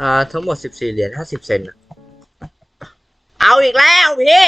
อ่าทั้งหมด14เหรียญ50เซนต์อะเอาอีกแล้วพี่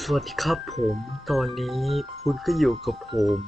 สวัสดีครับผม ตอนนี้คุณก็อยู่กับผม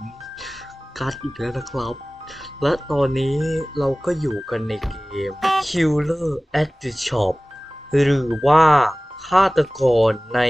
การ์ดอีกแล้วนะครับ และตอนนี้เราก็อยู่กันในเกม Killer at the Shop หรือว่าฆาตกรใน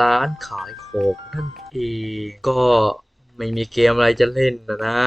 ร้านขายของนั่นเอง ก็ไม่มีเกมอะไรจะเล่นนะนะ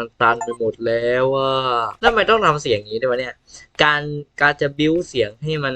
มันตันไปหมดแล้วว่าแล้วทำไมต้องทำเสียงอย่างนี้ด้วยวะเนี่ย การการจะบิ้วเสียงให้มัน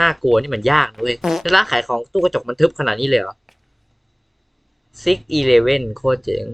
น่ากลัวนี่มันยากนะเว้ยแล้วร้านขายของตู้กระจกมันทึบขนาดนี้เลยเหรอ Six Eleven โคตรเจ๋ง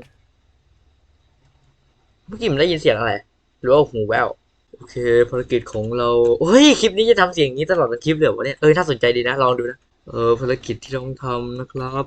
เมื่อกี้มันได้ยินเสียงอะไรหรือว่าหูแววโอเคภารกิจของเราเฮ้ยคลิปนี้จะทำเสียงอย่างนี้ตลอดทั้งคลิปเลยเหรอวะเนี่ยเออน่าสนใจดีนะลองดูนะเออภารกิจที่ต้องทำนะครับ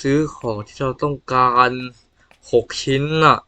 ซื้อของที่เราต้องการหกชิ้นน่ะ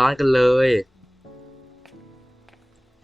ร้านกันเลย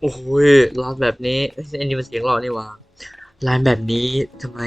โอ้ยร้านแบบนี้เอ้ยอันนี้มันเสียงหล่อนี่ว่าร้านแบบนี้ทำไม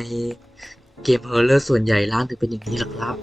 เกมเฮอร์เลอร์ส่วนใหญ่ร้านถึงเป็นอย่างนี้ล่ะครับ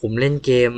ผมเล่นเกม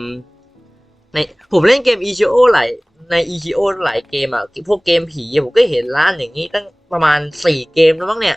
ในผมเล่นเกม e อหลายใน e อหลายเกมอะพวกเกมผีผมก็เห็นร้านอย่างนี้ตั้งประมาณสี่เกมแล้วมั้งเนี่ย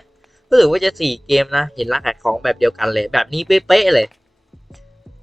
รู้สึกว่าจะสี่เกมนะเห็นร้านขายของแบบเดียวกันเลย แบบนี้เป๊ะๆเลย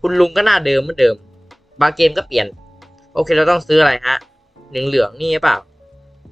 คุณลุงก็หน้าเดิมเหมือนเดิม บางเกมก็เปลี่ยน โอเคเราต้องซื้ออะไรฮะเหลืองเหลืองนี่หรือเปล่า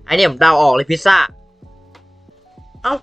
ไอเนี่ยผมเดาออกเลยพิซซ่า เอ้า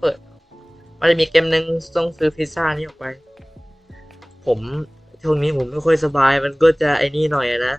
เปิด มันจะมีเกมหนึ่งต้องซื้อพิซซ่านี่ออกไป ผมช่วงนี้ผมไม่ค่อยสบาย มันก็จะไอ้นี่หน่อยนะ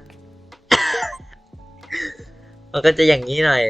มันก็จะอย่างนี้หน่อย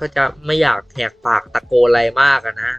ก็จะไม่อยากแหกปากตะโกนอะไรมากอะนะ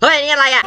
เฮ้ยอันนี่อะไรอะ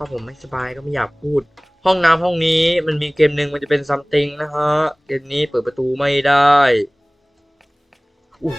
ก็ผมไม่สบายก็ไม่อยากพูด ห้องน้ำห้องนี้มันมีเกมหนึ่งมันจะเป็นซัมติงนะฮะ เกมนี้เปิดประตูไม่ได้ อุ้ย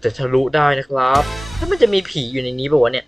แต่ทะลุได้นะครับ ถ้ามันจะมีผีอยู่ในนี้ป่าวะเนี่ย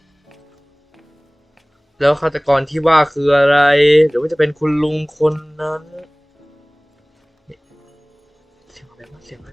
แล้วฆาตกรที่ว่าคืออะไร หรือว่าจะเป็นคุณลุงคนนั้นเสียงอะไรวะเสียงอะไร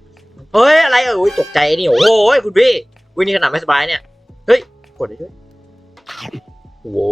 เฮ้ย อะไรเอ่ยโอ้ยตกใจนี่ โอ้โหคุณพี่วินี่ขนาดไม่สบายเนี่ย เฮ้ย กดด้วยโว้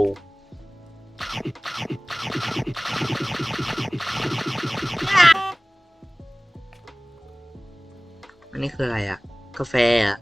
อันนี้คืออะไรอะ กาแฟอะ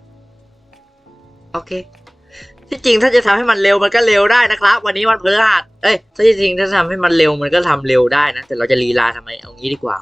โอเค ที่จริงถ้าจะทำให้มันเร็วมันก็เร็วได้นะครับ วันนี้วันพฤหัสเอ้ยถ้าที่จริงถ้าทำให้มันเร็วมันก็ทำเร็วได้นะ แต่เราจะลีลาทำไม เอางี้ดีกว่า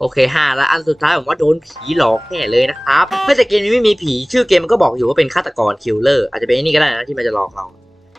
โอเคห้าแล้วอันสุดท้ายผมว่าโดนผีหลอกแน่เลยนะครับไม่แต่เกมนี้ไม่มีผีชื่อเกมมันก็บอกอยู่ว่าเป็นฆาตกรคิลเลอร์อาจจะเป็นไอ้นี่ก็ได้นะที่มันจะหลอกเรา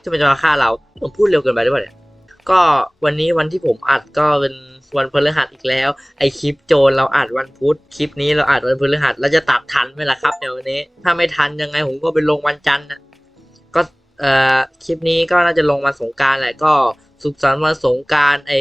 ที่มันจะมาฆ่าเราผมพูดเร็วเกินไปหรือเปล่าเนี่ยก็วันนี้วันที่ผมอัดก็เป็นวันพฤหัสอีกแล้ว ไอคลิปโจรเราอัดวันพุธคลิปนี้เราอัดวันพฤหัสแล้วจะตัดทันไหมล่ะครับเดี๋ยววันนี้ ถ้าไม่ทันยังไงผมก็ไปลงวันจันทร์นะก็เอ่อคลิปนี้ก็น่าจะลงวันสงการแหละก็สุขสันต์วันสงการไอ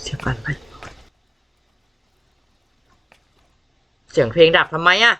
เสียงอะไร สียงเพลงดับทำไมอะ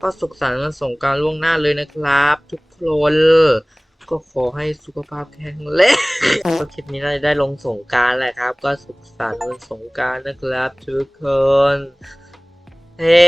ก็สุขสันต์วันสงการล่วงหน้าเลยนะครับ ทุกคนก็ขอให้สุขภาพแข็งแรงก็คลิปนี้น่าจะได้ลงสงการแหละครับ ก็สุขสันต์วันสงการนะครับทุกคนเฮ้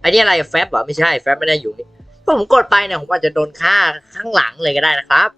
ไอ้นี่อะไรแฟบเหรอไม่ใช่แฟบไม่ได้อยู่นี่ถ้าผมกดไปเนี่ยผมอาจจะโดนฆ่าข้างหลังเลยก็ได้นะครับ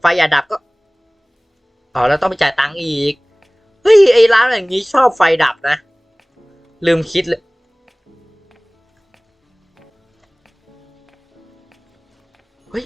ไฟอย่าดับก็อ๋อแล้วต้องไปจ่ายตังค์อีกเฮ้ยไอ้ร้านอย่างนี้ชอบไฟดับนะ ลืมคิดเลยเฮ้ย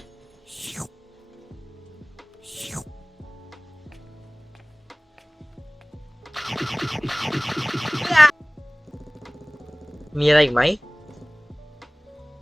มีอะไรอีกไหม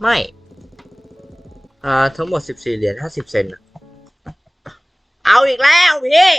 ไม่ อ่า ทั้งหมด14เหรียญ50เซนต์อะเอาอีกแล้วพี่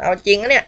เอาจริงนะเนี่ย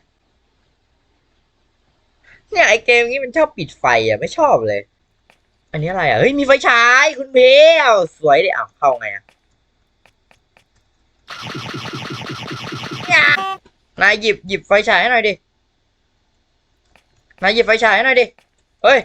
เนี่ยไอเกมนี้มันชอบปิดไฟอะไม่ชอบเลย อันนี้อะไรอะเฮ้ยมีไฟฉายคุณเพเอาสวยดิอ้าวเข้าไงอะนายหยิบหยิบไฟฉายให้หน่อยดินายหยิบไฟฉายให้หน่อยดิเฮ้ย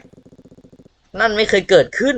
นั่นไม่เคยเกิดขึ้น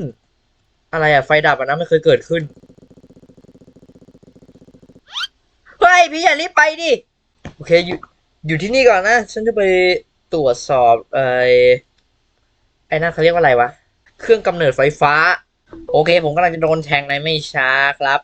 อะไรอะไฟดับอะนะไม่เคยเกิดขึ้นเฮ้ยพี่อย่ารีบไปดิโอเคอยู่อยู่ที่นี่ก่อนนะ ฉันจะไป ตรวจสอบไอ้ไอ้นั่นเขาเรียกว่าอะไรวะ เครื่องกำเนิดไฟฟ้า โอเค ผมกำลังจะโดนแทงในไม่ช้าครับ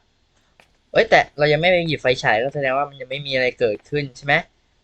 เอ้ยแต่เรายังไม่ไปหยิบไฟฉายก็แสดงว่ามันยังไม่มีอะไรเกิดขึ้นใช่ไหม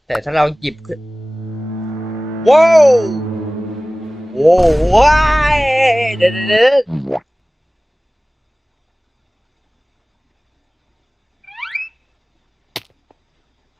แต่ถ้าเราหยิบขึ้นว้าวว้วว้ายเดี๋ยวเดี๋ยวเดี๋ยว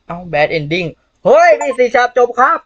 เอาแบดเอนดิ้งเฮ้ยนี่สี่ฉาบจบครับ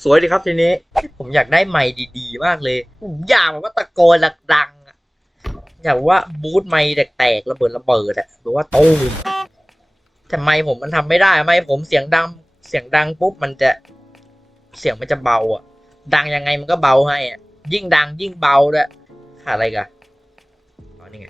สวยดีครับทีนี้ ผมอยากได้ไมค์ดีๆ มากเลย ผมอยากแบบว่าตะโกนดังๆอะอยากว่าบูทไมค์แตกๆระเบิดระเบิดอะหรือว่าตูมแต่ไมค์ผมมันทำไม่ได้ไมค์ผมเสียงดังเสียงดังปุ๊บมันจะเสียงมันจะเบาอะดังยังไงมันก็เบาให้อะยิ่งดังยิ่งเบาด้วยขาดอะไรกันอ๋อนี่ไง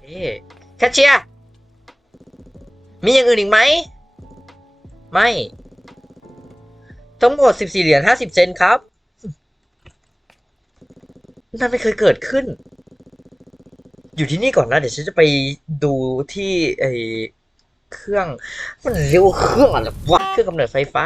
เอ๊ะแคชเชียร์มีอย่างอื่นอีกไหม ไม่ ทั้งหมด 14 เหรียญ 50 เซนครับ นั่นไม่เคยเกิดขึ้น อยู่ที่นี่ก่อนนะ เดี๋ยวฉันจะไปดูที่ไอเครื่อง มันเรียกว่าเครื่องอะไรวะ เครื่องกำเนิดไฟฟ้า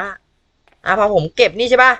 อะพอผมเก็บนี่ใช่ปะ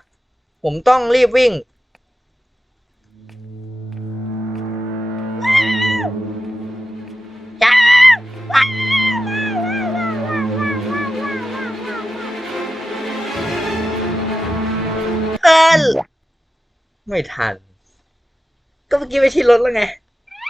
ผมต้องรีบวิ่ง ไม่ทัน ก็เมื่อกี้ไปที่รถแล้วไง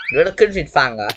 หรือเราขึ้นผิดฝั่งเหรอ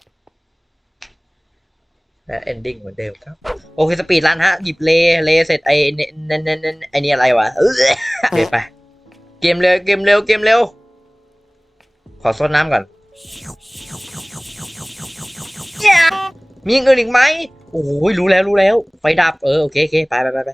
และเอนดิ้งเหมือนเดิมครับ โอเคสปีดรันฮะ หยิบเลเลเสร็จไอ้เนเนเนเนไอ้นี่อะไรวะเออไป เกมเร็วเกมเร็วเกมเร็ว ขอซดน้ำก่อนมีอย่างอื่นอีกไหมโอ้ยรู้แล้วรู้แล้ว ไฟดับเออโอเคโอเคไปไปไปไป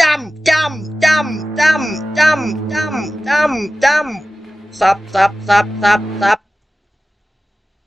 จำจำจำจำจำจำจำจำซับซับซับซับซับ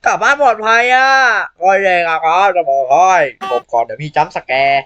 กลับบ้านปลอดภัยอะโอ้ยเลยครับจะบอกโอ้ยหลบก่อนเดี๋ยวมีจัมสแกร์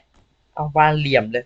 เอาบ้านเหลี่ยมเลย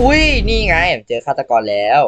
อุ้ยนี่ไง เจอฆาตกรแล้ว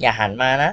อย่าหันมานะ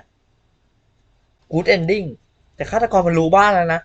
good ending แต่ฆาตกรมันรู้บ้านแล้วนะ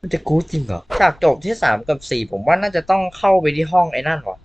มันจะกู๊ดจริงเหรอฉากจบที่สามกับสี่ผมว่าน่าจะต้องเข้าไปที่ห้องไอ้นั่นวะ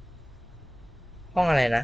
ห้องอะไรนะ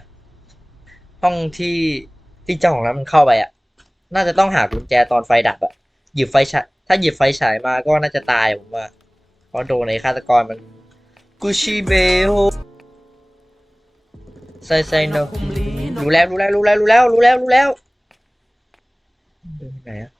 ห้องที่ที่เจ้าของร้านมันเข้าไปอะ น่าจะต้องหากุญแจตอนไฟดับอะ หยิบไฟฉายถ้าหยิบไฟฉายมาก็น่าจะตายผมว่าเพราะโดนไอ้ฆาตกรมันกุชิเบโฮใส่ใส่โนรู้แล้วรู้แล้วรู้แล้วรู้แล้วรู้แล้วรู้แล้วเดินไปไหนอะเ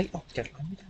ฮ้ยออกจากร้านไม่ได้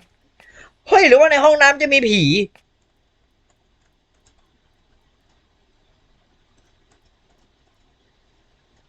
เฮ้ยหรือว่าในห้องน้ำจะมีผี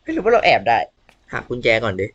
เฮ้ยหรือว่าเราแอบได้ หากุญแจก่อนดิ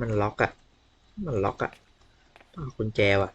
มันล็อกอะมันล็อกอะต้องหากุญแจว่ะ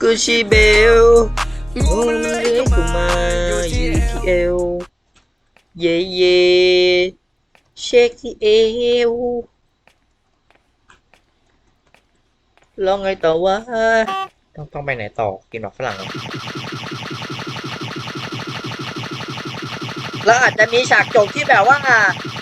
กูชิเบลโอ้ยเรียกกูมาอยู่ที่เอวเย่เย่ เช็คที่เอวลองไงต่อวะต้องต้องไปไหนต่อกินหมากฝรั่งเหรอแล้วอาจจะมีฉากจบที่แบบว่า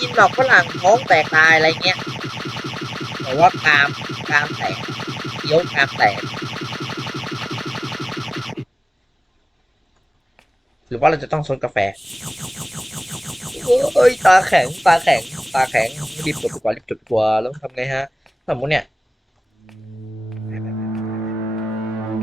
กินหมากฝรั่งท้องแตกตายอะไรเงี้ยแต่ว่ากรามกรามแตกเคี้ยวกรามแตก หรือว่าเราจะต้องซดกาแฟ โอ้ยตาแข็งตาแข็งตาแข็งรีบจดดีกว่ารีบจดดีกว่าแล้วทำไงฮะสมมติเนี่ย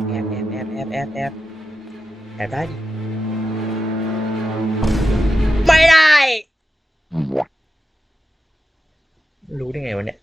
แอบแอบแอบแอบแอบแอบแอบได้ดิไม่ได้ รู้ได้ไงวะเนี่ย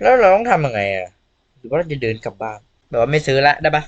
แล้วเราต้องทำยังไงอะหรือว่าเราจะเดินกลับบ้านแบบว่าไม่ซื้อละได้ปะ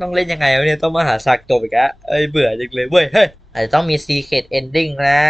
ต้องเล่นยังไงวะเนี่ยต้องมาหาฉากจบอีกอะเอ้ยเบื่อจังเลยเว้ยเฮ้ยอาจจะต้องมี secret ending นะ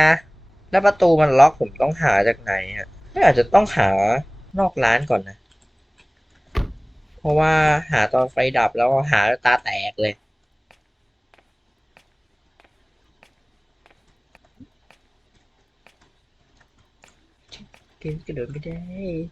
แล้วประตูมันล็อกผมต้องหาจากไหนอะไม่อาจจะต้องหานอกร้านก่อนนะ เพราะว่าหาตอนไฟดับแล้วหาตาแตกเลยเดินกระโดดไม่ได้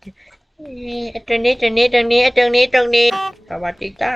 เจ้ตรงนี้ตรงนี้ตรงนี้ตรงนี้ตรงนี้สวัสดีจ้า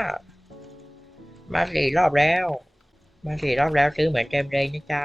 มาสี่รอบแล้ว มาสี่รอบแล้วซื้อเหมือนเดิมเลยนะจ๊ะ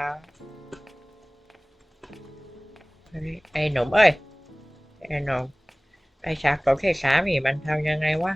ไอ้ไอ้หนุ่มเอ้ยไอ้หนุ่มไอ้ฉากประเภทสามนี่มันทำยังไงวะ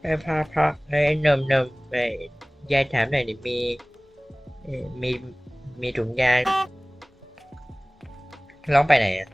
ไอ้พาพาไอ้หนุ่มหนุ่มไอ้ยายถามหน่อยดิมีมีมีถุงยางร้องไปไหนอะ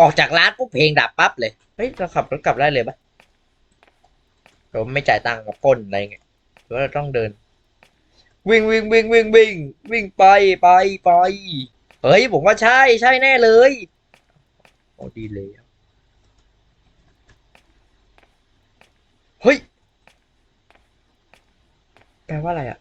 ออกจากร้านปุ๊บเพลงดับปั๊บเลย เฮ้ย เราขับรถกลับได้เลยปะ เราไม่จ่ายตังค์กับปล้นอะไรเงี้ยหรือว่าเราต้องเดิน วิ่งวิ่งวิ่งวิ่งวิ่งวิ่งไปไปไปเฮ้ยผมว่าใช่ใช่แน่เลยโอ้ดีเลยเฮ้ยแปลว่าอะไรอะ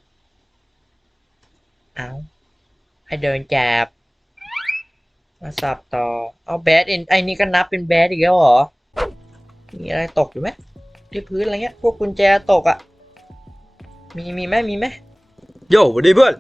เอาให้เดินแจบมาสับต่อ เอาแบดเอ็นไอ้นี่ก็นับเป็นแบดอีกแล้วเหรอ มีอะไรตกอยู่ไหม ที่พื้นอะไรเงี้ย พวกกุญแจตกอะ มีมีไหมมีไหมโย่สวัสดีเพื่อน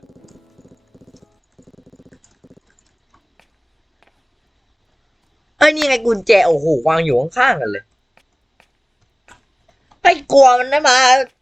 เอ้ยนี่ไงกุญแจ โอ้โห วางอยู่ข้างๆกันเลย ไอ้กลัวมันนะมา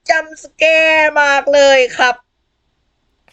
จำสแกร์มากเลยครับ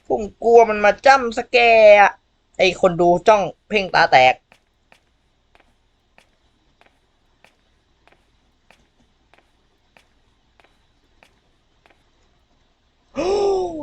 ผมกลัวมันมาจำสแกร์อะไอคนดูจ้องเพ่งตาแตก กลั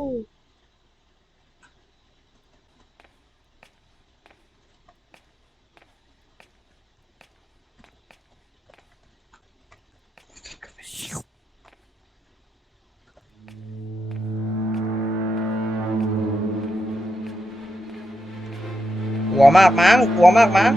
วมากมั้งกลัวมากมั้ง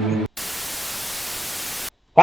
ไป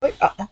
เฮ้ยอะอะ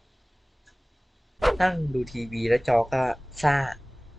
นั่งดูทีวีแล้วจอก็ซ่า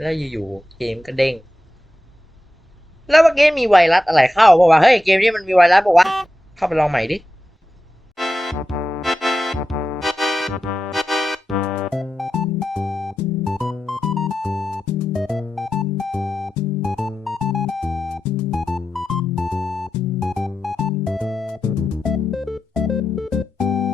แล้วอยู่ๆเกมก็เด้ง แล้วเมื่อกี้มีไวรัสอะไรเข้าบอกว่าเฮ้ยเกมนี้มันมีไวรัสบอกว่าเข้าไปลองใหม่ดิ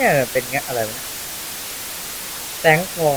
เนี่ยเป็นไงอะไรวะแตงฟอ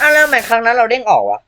อ้าวแล้วทำไมครั้งนั้นเราเด้งออกวะ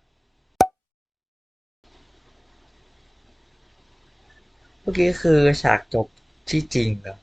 เมื่อกี้คือฉากจบที่จริงเหรอ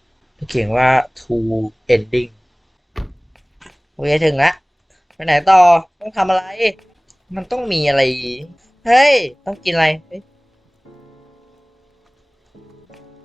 เขียนว่า to ending โอเคถึงละไปไหนต่อ ต้องทำอะไร มันต้องมีอะไร เฮ้ย ต้องกินอะไร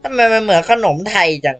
ทำไมมันเหมือนขนมไทยจัง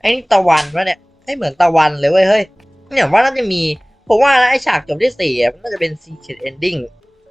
ไอ้นี่ตะวันวะเนี่ยไม่เหมือนตะวันเลยเว้ยเฮ้ยเนี่ยว่าน่าจะมีผมว่านะไอ้ฉากจบที่สี่มันน่าจะเป็น secret ending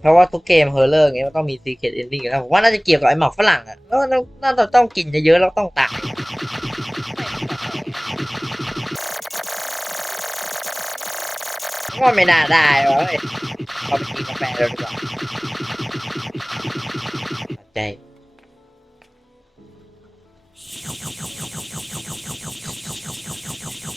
เพราะว่าทุกเกมเฮอร์เลอร์เงี้ยมันต้องมี secret ending อยู่แล้วผมว่าน่าจะเกี่ยวกับไอ้หมอกฝรั่งอะแล้วน่าน่าจะต้องกินเยอะๆแล้วต้องตายว่าไม่น่าได้วะเฮ้ยเราไปกินกาแฟเราดีกว่าใจ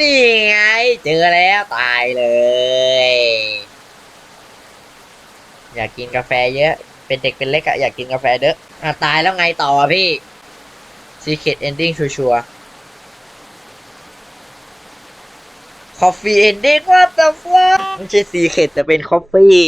นี่ไง เจอแล้วตายเลย อยากกินกาแฟเยอะ เป็นเด็กเป็นเล็กอะอยากกินกาแฟเด้ออะตายแล้วไงต่อพี่ Secret Ending ชัวร์ ๆ Coffee Ending what the fuck ไม่ใช่ Secret แต่เป็น Coffee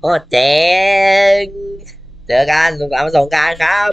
โอ้เจ๋งเจอกันสงกรานต์มาสงกรารครับ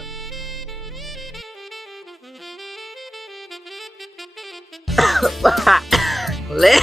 เละ